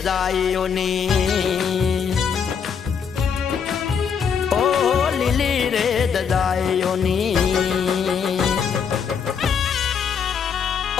દદાયોની ઓ લીલી રે દદાયોની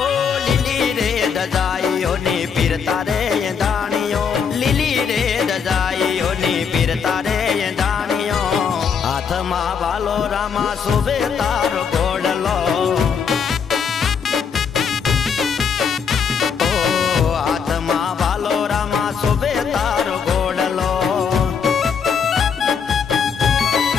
ઓ લીલી રે દદાયોની પીરતા રે દાણીઓ લીલી રે દદાયોની પીરતા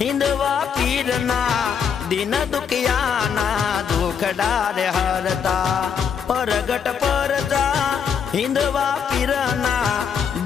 હિંદવા પીરના દિન દુખિયાના દુખડા રે હરતા પરગટ પરજા હિંદવા પીરના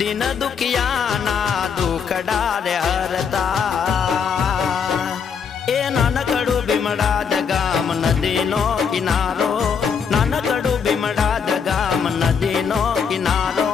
દિન દુખિયાના દુખડા રે હરતા એ નાનકડું ભીમડાદ ગામ નદીનો કિનારો નાનકડું ભીમડાદ ગામ નદીનો કિનારો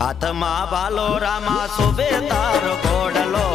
હાથમાં બાલો રામા શોભે તારો ઘોડલો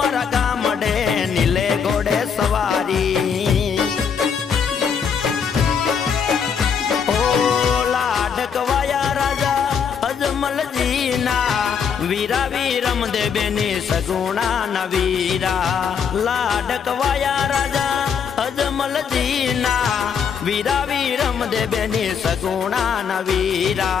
દેબેની સગુણા નવીરા. લાડકવાયા રાજા અજમલજીના. વીરા વીરમ દેબેની સગુણા નવીરા.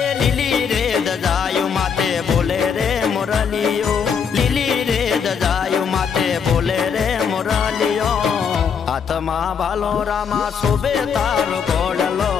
એ લીલી રે દજાયું માતે બોલે રે મુરલીઓ. લીલી રે દજાયું માતે બોલે રે મુરલીઓ. આત્મા ભાલો રામા શોભે તારો ઘોડલો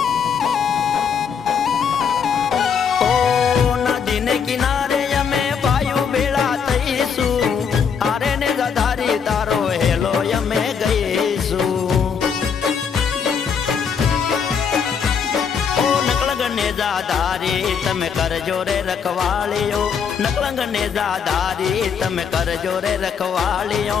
કરજો રે રખવાળીઓ. નકલંગ ને જાદારી તમે કરજો રે રખવાળીઓ.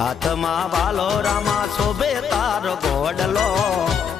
હાથમાં વાલો રામા શોભે તારો ગોડલો.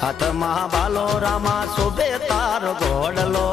હાથમાં વાલો રામા શોભે તારો ગોડલો.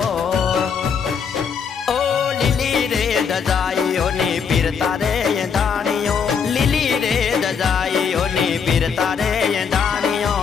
ઓ લીલી રે દજાઈઓની પીરતા રે દાણીઓ. લીલી રે દજાઈઓની પીરતા રે દાણીઓ.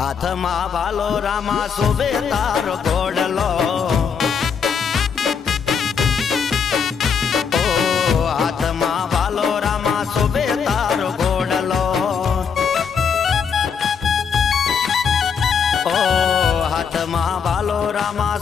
હાથમાં વાલો રામા શોભે તારો ઘોડલો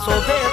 ઓ હાથમાં